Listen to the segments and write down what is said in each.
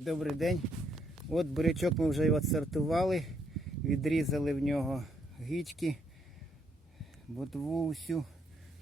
Добрий день. От бурячок ми вже його сортували, відрізали в нього гічки, ботву всю.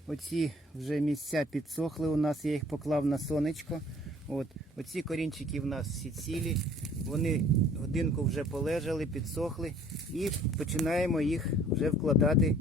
Оці вже місця підсохли у нас, я їх поклав на сонечко. От. Оці корінчики в нас всі цілі. Вони годинку вже полежали, підсохли і починаємо їх вже вкладати.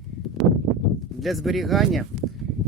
Для зберігання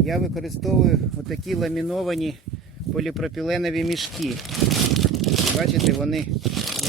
я використовую отакі ламіновані поліпропіленові мішки. Бачите, вони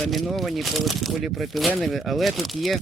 ламіновані полі- поліпропіленові, але тут є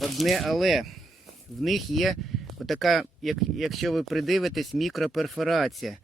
одне але. В них є отака, як, якщо ви придивитесь, мікроперфорація.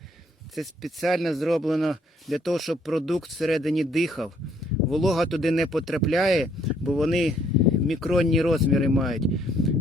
Це спеціально зроблено для того, щоб продукт всередині дихав. Волога туди не потрапляє, бо вони мікронні розміри мають.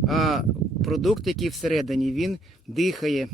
А продукт, який всередині, він дихає,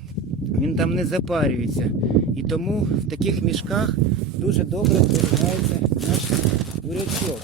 він там не запарюється. І тому в таких мішках дуже добре зберігається наш бурячок.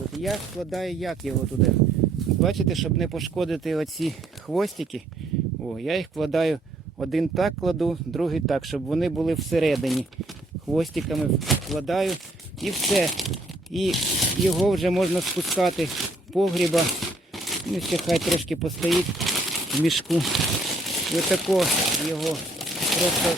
От я складаю як його туди. Бачите, щоб не пошкодити оці хвостики, о, я їх вкладаю один так кладу, другий так, щоб вони були всередині. Хвостиками вкладаю і все. І його вже можна спускати погріба. Ну, ще хай трошки постоїть в мішку. Отако його просто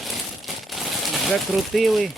закрутили.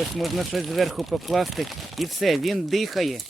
Ось можна щось зверху покласти. І все, він дихає.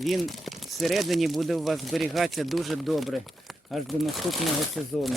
Він всередині буде у вас зберігатися дуже добре. Аж до наступного сезону.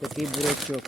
Такий бурячок.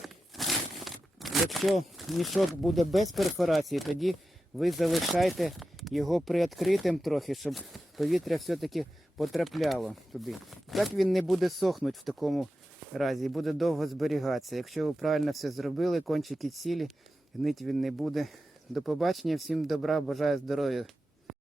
Якщо мішок буде без перфорації, тоді ви залишайте його приоткритим трохи, щоб повітря все-таки потрапляло туди. Так він не буде сохнути в такому разі, буде довго зберігатися. Якщо ви правильно все зробили, кончики цілі, гнить він не буде. До побачення, всім добра, бажаю здоров'я.